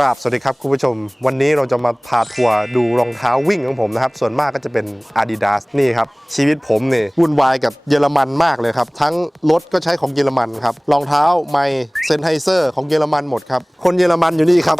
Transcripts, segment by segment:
ราบสวัสดีครับคุณผู้ชม วันนี้เราจะมาพาทัวร์ดูรองเท้าวิ่งของผมนะครับ ส่วนมากก็จะเป็น Adidas นี่ครับ ชีวิตผมนี่วุ่นวายกับเยอรมันมากเลยครับ ทั้งรถก็ใช้ของเยอรมันครับ รองเท้าไมเซนไฮเซอร์ของเยอรมันหมดครับ คนเยอรมันอยู่นี่ครับ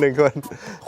หนึ่งคน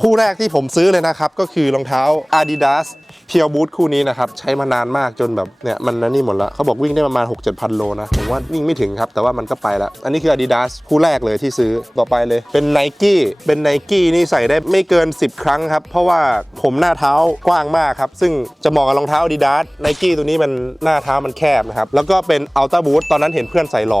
คู่แรกที่ผมซื้อเลยนะครับ ก็คือรองเท้า Adidas เพียวบูทคู่นี้นะครับ ใช้มานานมากจนแบบเนี่ยมันนั่นนี่หมดแล้วเขาบอกวิ่งได้ประมาณ 6 7พันโลนะ ผมว่าวิ่งไม่ถึงครับ แต่ว่ามันก็ไปล้วอันนี้คือ Adidas คู่แรกเลยที่ซื้อต่อไปเลยเป็น n i กี้เป็น n กี้นี่ใส่ได้ไม่เกิน 10 ครั้งครับ เพราะว่าผมหน้าเท้ากว้างมากครับ ซึ่งจะเหมาะกับรองเท้า Adidas n i กี้ตัวนี้มันหน้าเท้ามันแคบนะครับ แล้วก็เป็น Ultra Boost ตอนนั้นเห็นเพื่อนใส่หล่อ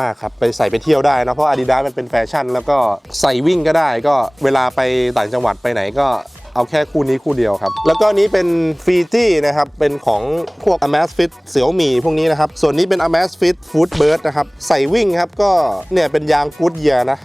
มากครับ ไปใส่ไปเที่ยวได้นะ เพราะ Adidas มันเป็นแฟชั่น แล้วก็ใส่วิ่งก็ได้ก็เวลาไปต่างจังหวัดไปไหนก็เอาแค่คู่นี้คู่เดียวครับ แล้วก็นี้เป็นฟีจี้นะครับ เป็นของพวก Amazfit เสี่ยวหมี่พวกนี้นะครับ ส่วนนี้เป็น Amazfit Footbird นะครับ ใส่วิ่งครับ ก็เนี่ยเป็นยางกูดเยียนะ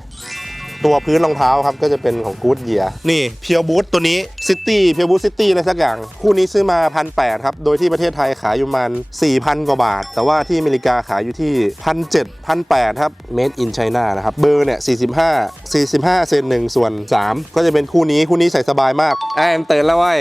ตัวพื้นรองเท้าครับก็จะเป็นของกูดเยียนี่เพียวบูทตัวนี้ซิตี้เพียวบูทซิตี้อะไรสักอย่าง คู่นี้ซื้อมาพันแครับ โดยที่ประเทศไทยขายอยู่มาณ4,000 กว่าบาท แต่ว่าที่อเมริกาขายอยู่ที่พันเจ็ดพันแครับ made in China นะครับ เบอร์เนี่ย45 45 เซนหนึ่งส่วน 3 ก็จะเป็นคู่นี้คู่นี้ใส่สบายมากแอมเตือนแล้วว้ย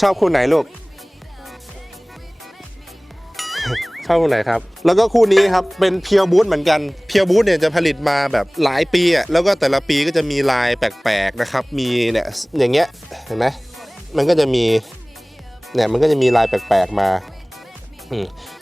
ชอบคู่ไหนลูก ชอบคู่ไหนครับ แล้วก็คู่นี้ครับเป็นเพียวบูธเหมือนกันเพียวบูธเนี่ยจะผลิตมาแบบหลายปีอะแล้วก็แต่ละปีก็จะมีลายแปลกๆนะครับ มีเนี่ยอย่างเงี้ยเห็นไหมมันก็จะมีเนี่ยมันก็จะมีลายแปลกๆมา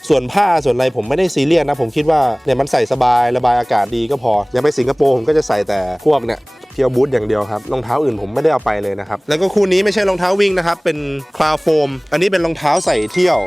ส่วนผ้าส่วนอะไรผมไม่ได้ซีเรียสนะผมคิดว่าเนี่ยมันใส่สบายระบายอากาศดีก็พออย่างไปสิงคโปร์ผมก็จะใส่แต่พวกเนี่ยเพียวบูทอย่างเดียวครับรองเท้าอื่นผมไม่ได้เอาไปเลยนะครับแล้วก็คู่นี้ไม่ใช่รองเท้าวิ่งนะครับเป็นคลาโฟม อันนี้เป็นรองเท้าใส่เที่ยว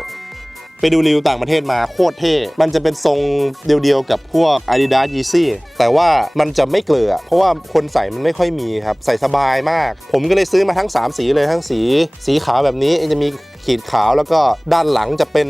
ไปดูรีวิวต่างประเทศมาโคตรเท่ มันจะเป็นทรงเดียวๆกับพวก Adidas Yeezy แต่ว่ามันจะไม่เกลือ เพราะว่าคนใส่มันไม่ค่อยมีครับ ใส่สบายมาก ผมก็เลยซื้อมาทั้ง 3 สีเลยทั้งสี สีขาวแบบนี้จะมีขีดขาวแล้วก็ด้านหลังจะเป็น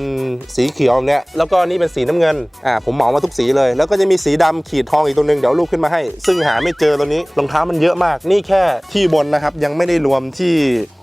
สีเขียวแบบเนี้ยแล้วก็นี่เป็นสีน้ำเงินอ่าผมเหมามาทุกสีเลย แล้วก็จะมีสีดำขีดทองอีกตัวหนึ่งเดี๋ยวรูปขึ้นมาให้ ซึ่งหาไม่เจอตัวนี้รองเท้ามันเยอะมาก นี่แค่ที่บนนะครับยังไม่ได้รวมที่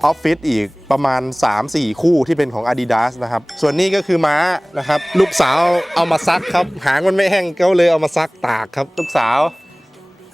ออฟฟิศอีกประมาณ 3-4 คู่ที่เป็นของ Adidas นะครับ ส่วนนี้ก็คือม้านะครับ ลูกสาวเอามาซักครับ หางมันไม่แห้งก็เลยเอามาซักตากครับ ลูกสาว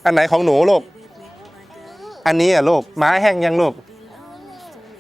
อันไหนของหนูลูก อันนี้อะลูกม้าแห้งยังลูก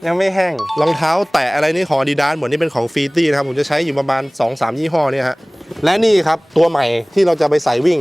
ยังไม่แห้ง รองเท้าแตะอะไรนี่ของอาดิดาสหมดนี่เป็นของฟีตี้นะครับ ผมจะใช้อยู่ประมาณ 2-3 ยี่ห้อเนี่ยฮะ และนี่ครับตัวใหม่ที่เราจะไปใส่วิ่ง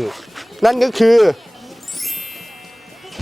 นั่นก็คือ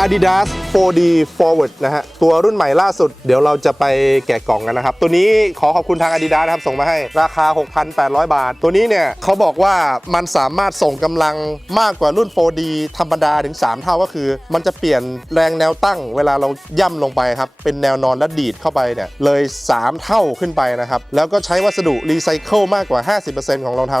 Adidas 4D Forward นะฮะ ตัวรุ่นใหม่ล่าสุด เดี๋ยวเราจะไปแกะกล่องกันนะครับ ตัวนี้ขอขอบคุณทาง Adidas นะครับ ส่งมาให้ราคา 6,800 บาท ตัวนี้เนี่ยเขาบอกว่ามันสามารถส่งกำลังมากกว่ารุ่น 4D ธรรมดาถึง 3 เท่าก็คือ มันจะเปลี่ยนแรงแนวตั้ง เวลาเราย่ำลงไปครับ เป็นแนวนอนและดีดเข้าไปเนี่ยเลย 3 เท่าขึ้นไปนะครับ แล้วก็ใช้วัสดุรีไซเคิลมากกว่า 50%ของรองเท้า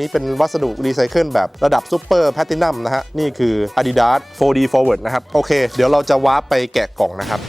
นี้เป็นวัสดุรีไซเคิลแบบระดับซูเปอร์แพลตินัมนะฮะนี่คือ Adidas 4D Forward นะครับโอเค เดี๋ยวเราจะวาร์ปไปแกะกล่องนะครับ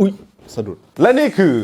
อุ๊ยสะดุด และนี่คือ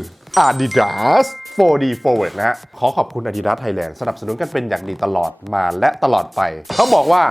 Adidas 4D Forward นะฮะ ขอขอบคุณ Adidas Thailand สนับสนุนกันเป็นอย่างดีตลอดมาและตลอดไป เขาบอกว่า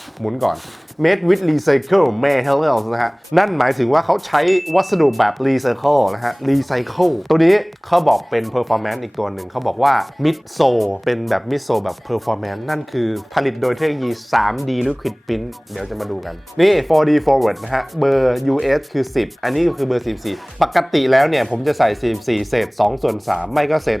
หมุนก่อน made with recycle materials นะฮะ นั่นหมายถึงว่าเขาใช้วัสดุแบบ recycle นะฮะ recycle ตัวนี้เขาบอกเป็น performance อีกตัวหนึ่ง เขาบอกว่า mid s o เป็นแบบ mid s o แบบ performance นั่นคือผลิตโดยเทคโนโลยี 3D liquid print เดี๋ยวจะมาดูกัน นี่ 4D forward นะฮะ เบอร์ US คือ 10 อันนี้ก็คือเบอร์44ปกติแล้วเนี่ย ผมจะใส่ 44 เศษ 2 ส่วน 3 ไม่ก็เศษ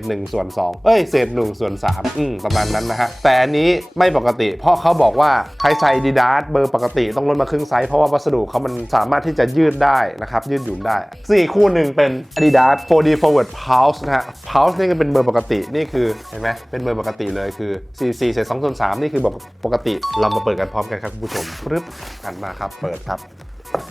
1 ส่วน 2 เอ้ย เศษ 1 ส่วน 3 อืม ประมาณนั้นนะฮะ แต่อันนี้ไม่ปกติ เพราะเขาบอกว่าใครใส่ Adidas เบอร์ปกติต้องลดมาครึ่งไซส์เพราะว่าวัสดุเขามันสามารถที่จะยืดได้นะครับ ยืดหยุ่นได้สี่คู่หนึ่งเป็น Adidas 4D Forward Pulse นะฮะ Pulse นี่ก็เป็นเบอร์ปกตินี่คือเห็นไหมเป็นเบอร์ปกติเลยคือ44เศษ2ส่วน3นี่คือแบบปกติเรามาเปิดกันพร้อมกันครับคุณผู้ชมปึ๊บหันมาครับ เปิดครับ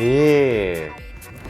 นี่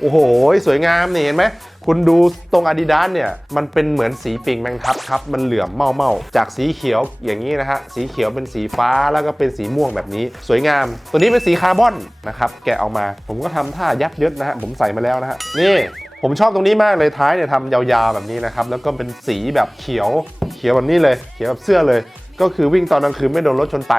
โอ้โห สวยงามนี่เห็นไหม คุณดูตรง Adidas เนี่ยมันเป็นเหมือนสีปิงแมงทับครับมันเหลือมเมาเมาๆจากสีเขียวอย่างนี้นะฮะสีเขียวเป็นสีฟ้าแล้วก็เป็นสีม่วงแบบนี้ สวยงาม ตัวนี้เป็นสีคาร์บอนนะครับแกะออกมา ผมก็ทำท่ายับเยดนะฮะผมใส่มาแล้วนะฮะนี่ผมชอบตรงนี้มากเลยท้ายเนี่ยทำยาวๆแบบนี้นะครับแล้วก็เป็นสีแบบเขียวเขียวแบบนี้เลย เขียวแบบเสื้อเลย ก็คือวิ่งตอนกลางคืนไม่โดนรถชนตา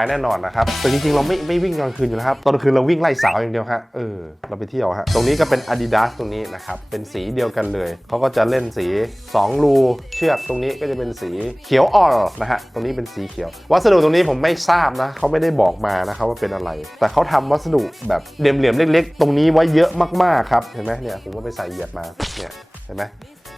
ยแน่นอนนะครับแต่จริงๆเราไม่ไม่วิ่งกลางคืนอยู่แล้วครับตอนกลางคืนเราวิ่งไล่สาวอย่างเดียวฮะเออเราไปเที่ยวฮะตรงนี้ก็เป็น Adidas ตรงนี้นะครับเป็นสีเดียวกันเลยเขาก็จะเล่นสี 2 รูเชือกตรงนี้ก็จะเป็นสีเขียวอ่อนนะฮะตรงนี้เป็นสีเขียว วัสดุตรงนี้ผมไม่ทราบนะเขาไม่ได้บอกมานะครับว่าเป็นอะไร แต่เขาทำวัสดุแบบเหลี่ยมๆเล็ก ๆ ตรงนี้ไว้เยอะมากๆครับเห็นไหมเนี่ยผมก็ไปใส่เหยียดมาเนี่ยเห็นไหม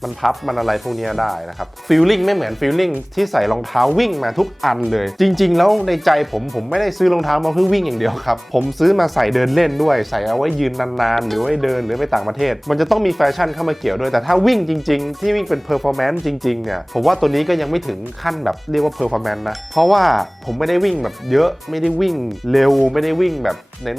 มันพับมันอะไรพวกนี้ได้นะครับฟีลลิ่งไม่เหมือนฟีลลิ่งที่ใส่รองเท้าวิ่งมาทุกอันเลย จริง ๆ แล้วในใจผมผมไม่ได้ซื้อรองเท้ามาเพื่อวิ่งอย่างเดียวครับ ผมซื้อมาใส่เดินเล่นด้วย ใส่เอาไว้ยืนนานๆ หรือไว้เดินหรือไปต่างประเทศ มันจะต้องมีแฟชั่นเข้ามาเกี่ยวด้วย แต่ถ้าวิ่งจริง ๆ ที่วิ่งเป็นเพอร์ฟอร์แมนซ์จริง ๆ เนี่ย ผมว่าตัวนี้ก็ยังไม่ถึงขั้นแบบเรียกว่าเพอร์ฟอร์แมนซ์นะ เพราะว่าผมไม่ได้วิ่งแบบเยอะ ไม่ได้วิ่งเร็ว ไม่ได้วิ่งแบบเน้น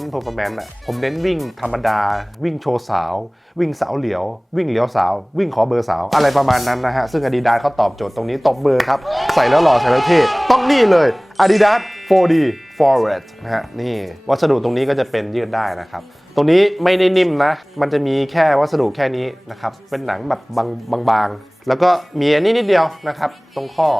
เพอร์ฟอร์แมนซ์อะ ผมเน้นวิ่งธรรมดา วิ่งโชว์สาว วิ่งสาวเหลียว วิ่งเหลียวสาว วิ่งขอเบอร์สาวอะไรประมาณนั้นนะฮะ ซึ่ง Adidas เขาตอบโจทย์ตรงนี้ตบมือครับ ใส่แล้วหล่อใส่แล้วเท่ต้องนี่เลย Adidas 4D Forward นะฮะนี่วัสดุตรงนี้ก็จะเป็นยืดได้นะครับ ตรงนี้ไม่ได้นิ่มนะ มันจะมีแค่วัสดุแค่นี้นะครับ เป็นหนังแบบบางบางๆ แล้วก็มีอันนี้นิดเดียวนะครับ ตรงข้อ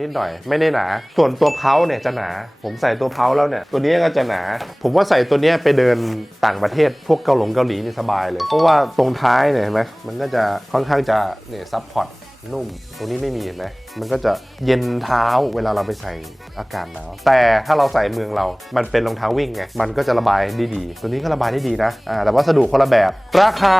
นิดหน่อยไม่ได้หนา ส่วนตัวเพาเนี่ยจะหนา ผมใส่ตัวเพาแล้วเนี่ย ตัวนี้ก็จะหนา ผมว่าใส่ตัวนี้ไปเดินต่างประเทศพวกเกาหลงเกาหลีนี่สบายเลย เพราะว่าตรงท้ายเนี่ยเห็นไหมมันก็จะค่อนข้างจะเนี่ยซับพอร์ตนุ่ม ตัวนี้ไม่มีเห็นไหม มันก็จะเย็นเท้าเวลาเราไปใส่อากาศหนาวแต่ถ้าเราใส่เมืองเรา มันเป็นรองเท้าวิ่งไงมันก็จะระบายได้ดี ตัวนี้ก็ระบายได้ดีนะอ่าแต่วัสดุคนละแบบ ราคา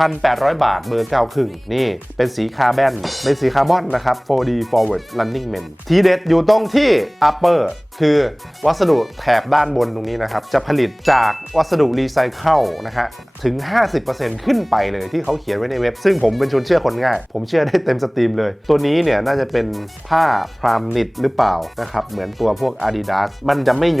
6,800 บาทเบอร์9ครึ่งนี่เป็นสีคาร์บอนเป็นสีคาร์บอนนะครับ 4D Forward Running Men ทีเด็ดอยู่ตรงที่ upper คือวัสดุแถบด้านบนตรงนี้นะครับ จะผลิตจากวัสดุรีไซเคิลนะฮะถึง 50%ขึ้นไปเลยที่เขาเขียนไว้ในเว็บ ซึ่งผมเป็นชนเชื่อคนง่าย ผมเชื่อได้เต็มสตรีมเลย ตัวนี้เนี่ยน่าจะเป็นผ้าพรามนิดหรือเปล่านะครับเหมือนตัวพวก Adidas มันจะไม่ห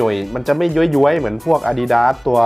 ย่อยมันจะไม่ย้อยๆเหมือนพวก Adidas ตัว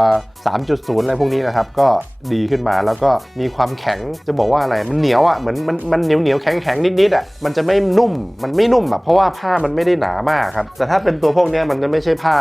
3.0 อะไรพวกนี้นะครับ ก็ดีขึ้นมาแล้วก็มีความแข็งจะบอกว่าอะไรมันเหนียวอะ่ะเหมือนมันมันเหนียวเหนียวแข็งแข็งนิดๆอะ่ะมันจะไม่นุ่มมันไม่นุ่มอะ่ะเพราะว่าผ้ามันไม่ได้หนามากครับแต่ถ้าเป็นตัวพวกนี้มันจะไม่ใช่ผ้า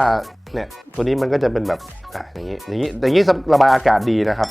เนี่ยตัวนี้มันก็จะเป็นแบบอะอย่างนี้อย่างนี้อย่างนี้ระบายอากาศดีนะครับ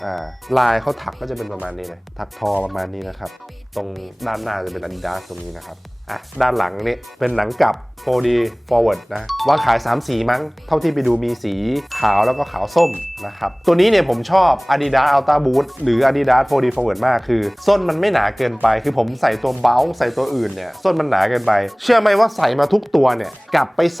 อ่าลายเขาถักก็จะเป็นประมาณนี้เลยถักทอประมาณนี้นะครับ ตรงด้านหน้าจะเป็น Adidas ตรงนี้นะครับอะด้านหลังนี่เป็นหนังกลับ 4D forward นะวางขาย 3 สีมั้ง เท่าที่ไปดูมีสีขาวแล้วก็ขาวส้มนะครับ ตัวนี้เนี่ยผมชอบ Adidas Ultra Boost หรือ Adidas 4D forward มากคือ ส้นมันไม่หนาเกินไป คือผมใส่ตัวเบลใส่ตัวอื่นเนี่ย ส้นมันหนาเกินไป เชื่อไหมว่าใส่มาทุกตัวเนี่ย กลับไปใ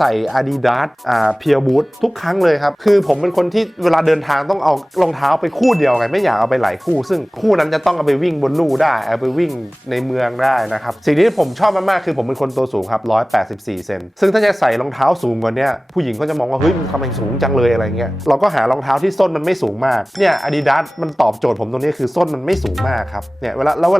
ส่ Adidas อ่า Pure Boost ทุกครั้งเลยครับ คือผมเป็นคนที่เวลาเดินทางต้องเอารองเท้าไปคู่เดียวไงไม่อยากเอาไปหลายคู่ ซึ่งคู่นั้นจะต้องเอาไปวิ่งบนลู่ได้เอาไปวิ่งในเมืองได้นะครับสิ่งที่ผมชอบมากๆคือผมเป็นคนตัวสูงครับ 184 เซน ซึ่งถ้าจะใส่รองเท้าสูงกว่านี้ผู้หญิงก็จะมองว่า เฮ้ยมันทำไมสูงจังเลยอะไรเงี้ย เราก็หารองเท้าที่ส้นมันไม่สูงมาก เนี่ย Adidas มันตอบโจทย์ผมตรงนี้คือส้นมันไม่สูงมากครับ เนี่ยเวลาแล้วเว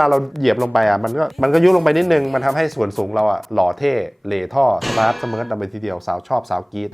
ลาเราเหยียบลงไปอะมันก็มันก็ยุบลงไปนิดนึง มันทำให้ส่วนสูงเราอะหล่อเท่เลท่อสมาร์ทเสมอดำไปทีเดียวสาวชอบสาวกีด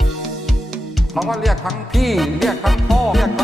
เขาก็เรียกทั้งพี่เรียกทั้งพ่อเรียกทั้ง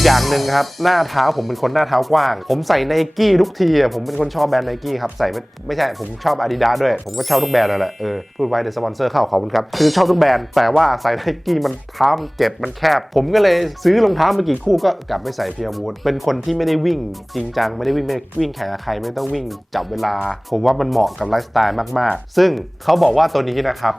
กอย่างหนึ่งครับ หน้าเท้าผมเป็นคนหน้าเท้ากว้าง ผมใส่ไนกี้ทุกทีผมเป็นคนชอบแบรนด์ไนกี้ครับใส่ไม่ไม่ใช่ผมชอบ Adidas ด้วย ผมก็ชอบทุกแบรนด์แหละเออพูดไว้เดี๋ยวสปอนเซอร์เข้าขอบคุณครับ คือชอบทุกแบรนด์แต่ว่าใส่ไนกี้มันเท้ามันเจ็บมันแคบ ผมก็เลยซื้อรองเท้ามากี่คู่ก็กลับไปใส่เพียวูดเป็นคนที่ไม่ได้วิ่งจริงจังไม่ได้วิ่งไม่วิ่งแข่งกับใครไม่ต้องวิ่งจับเวลา ผมว่ามันเหมาะกับไลฟ์สไตล์มากๆ ซึ่งเขาบอกว่าตัวนี้นะครับ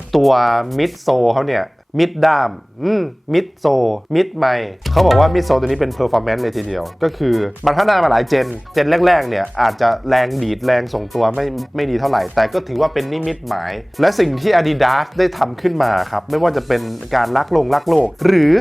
ตัวมิดโซเขาเนี่ย มิดด้าม มิดโซ มิดไมเขาบอกว่ามิดโซตัวนี้เป็นเพอร์ฟอร์แมนซ์เลยทีเดียว ก็คือมันพัฒนามาหลายเจน เจนแรก ๆ เนี่ย อาจจะแรงดีดแรงส่งตัวไม่ไม่ดีเท่าไหร่ แต่ก็ถือว่าเป็นนิมิตหมาย และสิ่งที่ Adidas ได้ทำขึ้นมาครับ ไม่ว่าจะเป็นการลักลงลักโลก หรือ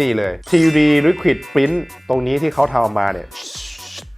นี่เลย 3D Liquid Print ตรงนี้ที่เขาทำมาเนี่ย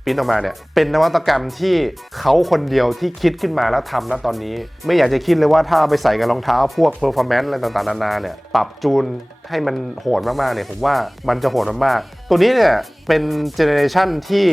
ปิ้นออกมาเนี่ยเป็นนวัตกรรมที่เขาคนเดียวที่คิดขึ้นมาแล้วทำนะตอนนี้ ไม่อยากจะคิดเลยว่าถ้าไปใส่กับรองเท้าพวก performance อะไรต่างๆนานาเนี่ยปรับจูนให้มันโหดมากๆเนี่ยผมว่ามันจะโหดมากๆตัวนี้เนี่ยเป็นเจเนเรชันที่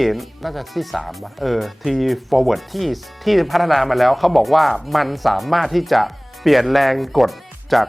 น่าจะที่3ป่ะเออที forward ที่ที่พัฒนามาแล้วเขาบอกว่ามันสามารถที่จะเปลี่ยนแรงกดจาก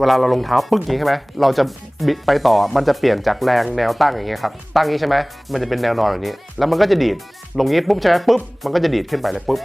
เวลาเราลงเท้าปึ๊กอย่างนี้ใช่ไหมเราจะบิไปต่อมันจะเปลี่ยนจากแรงแนวตั้งอย่างเงี้ยครับตั้งนี้ใช่ไหมมันจะเป็นแนวนอนแบบนี้ แล้วมันก็จะดีดลงนี้ปุ๊บใช่ไหมปุ๊บมันก็จะดีดขึ้นไปเลยปุ๊บ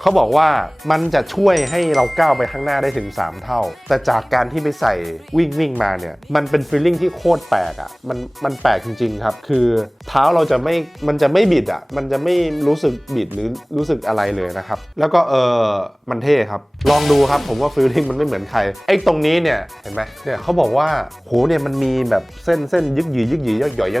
เขาบอกว่ามันจะช่วยให้เราก้าวไปข้างหน้าได้ถึง 3 เท่า แต่จากการที่ไปใส่วิ่งวิ่งมาเนี่ย มันเป็นฟีลลิ่งที่โคตรแปลกอะ่ะ มันมันแปลกจริง ๆ ครับ คือเท้าเราจะไม่ มันจะไม่บิดอะ่ะ มันจะไม่รู้สึกบิดหรือรู้สึกอะไรเลยนะครับ แล้วก็เออมันเท่ครับ ลองดูครับผมว่าฟีลลิ่งมันไม่เหมือนใคร ไอ้ตรงนี้เนี่ยเห็นไหมเนี่ยเขาบอกว่าโหเนี่ยมันมีแบบเส้นเส้นยึกยือยึกยือย่อยหย่อยย่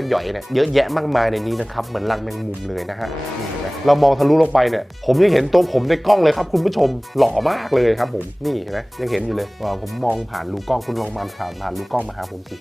อยหย่อยเนี่ยเยอะแยะมากมายในนี้นะครับ เหมือนรังแมงมุมเลยนะฮะนี่นไหม เรามองทะลุลงไปเนี่ย ผมยังเห็นตัวผมในกล้องเลยครับ คุณผู้ชมหล่อมากเลยครับผมนี่เห็นไหมยังเห็นอยู่เลยว่าผมมองผ่านรูกล้องคุณลองมาผ่านผ่านรูกล้องมาหาผมสิ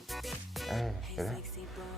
เห็นไหม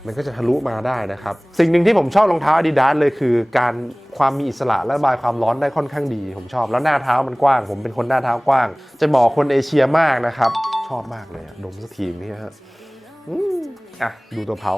มันก็จะทะลุมาได้นะครับ สิ่งหนึ่งที่ผมชอบรองเท้า Adidas เลยคือ การความมีอิสระและระบายความร้อนได้ค่อนข้างดี ผมชอบแล้วหน้าเท้ามันกว้าง ผมเป็นคนหน้าเท้ากว้าง จะเหมาะคนเอเชียมากนะครับ ชอบมากเลยอะดมสักทีนี่ฮะอืมอะดูตัวเพา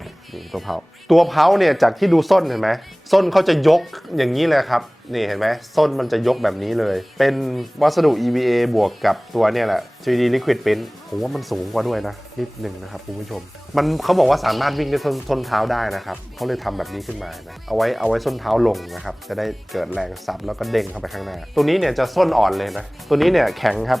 นี่ตัวเพาตัวเพาเนี่ยจากที่ดูส้นเห็นไหมส้นเขาจะยกอย่างนี้เลยครับนี่เห็นไหมส้นมันจะยกแบบนี้เลย เป็นวัสดุ EVA บวกกับตัวเนี่ยแหละ 3D Liquid Print ผมว่ามันสูงกว่าด้วยนะ นิดหนึ่งนะครับคุณผู้ชม มันเขาบอกว่าสามารถวิ่งได้ส้นส้นเท้าได้นะครับเขาเลยทำแบบนี้ขึ้นมานะเอาไว้เอาไว้ส้นเท้าลงนะครับจะได้เกิดแรงซับแล้วก็เด้งเข้าไปข้างหน้า ตัวนี้เนี่ยจะส้นอ่อนเลยนะตัวนี้เนี่ยแข็งครับ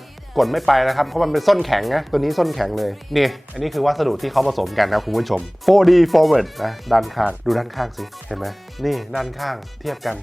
กดไม่ไปนะครับ เพราะมันเป็นส้นแข็งนะ ตัวนี้ส้นแข็งเลย นี่ อันนี้คือวัสดุที่เขาผสมกันนะคุณผู้ชม 4D forward นะ ด้านข้าง ดูด้านข้างสิ เห็นไหม นี่ด้านข้างเทียบกัน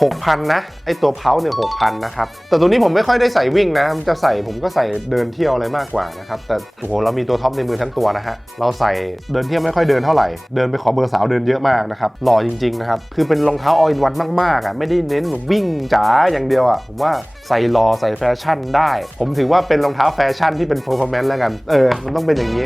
6,000 นะ ไอตัวเพาเนี่ย6,000นะครับ แต่ตัวนี้ผมไม่ค่อยได้ใส่วิ่งนะจะใส่ผมก็ใส่เดินเที่ยวอะไรมากกว่านะครับ แต่โอ้โหเรามีตัวท็อปในมือทั้งตัวนะฮะ เราใส่เดินเที่ยวไม่ค่อยเดินเท่าไหร่ เดินไปขอเบอร์สาวเดินเยอะมากนะครับ หล่อจริงๆนะครับ คือเป็นรองเท้าอ l อินวันมากๆอะ ไม่ได้เน้นวิ่งจ๋าอย่างเดียวอะ ผมว่าใส่รอใส่แฟชั่นได้ ผมถือว่าเป็นรองเท้าแฟชั่นที่เป็น performance แล้วกัน เออ มันต้องเป็นอย่างนี้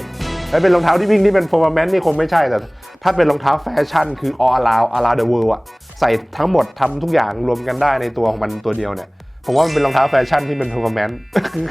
ถ้าเป็นรองเท้าที่วิ่งที่เป็น performance นี่คงไม่ใช่แต่ ถ้าเป็นรองเท้าแฟชั่นคือ all around around the world อะใส่ทั้งหมดทำทุกอย่างรวมกันได้ในตัวของมันตัวเดียวเนี่ยผมว่ามันเป็นรองเท้าแฟชั่นที่เป็น performance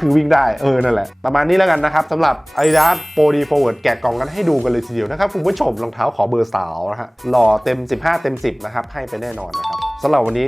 คือวิ่งได้เออนั่นแหละ ประมาณนี้แล้วกันนะครับสำหรับ Adidas Pro D Forward แกะกล่องกันให้ดูกันเลยทีเดียวนะครับ คุณผู้ชมรองเท้าขอเบอร์สาวนะฮะหล่อเต็ม 15 เต็ม 10 นะครับ ให้ไปแน่นอนนะครับสำหรับวันนี้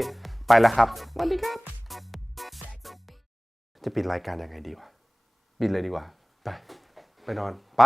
ไปแล้วครับสวัสดีครับ จะปิดรายการยังไงดีวะปิดเลยดีกว่า ไป ไปนอนไป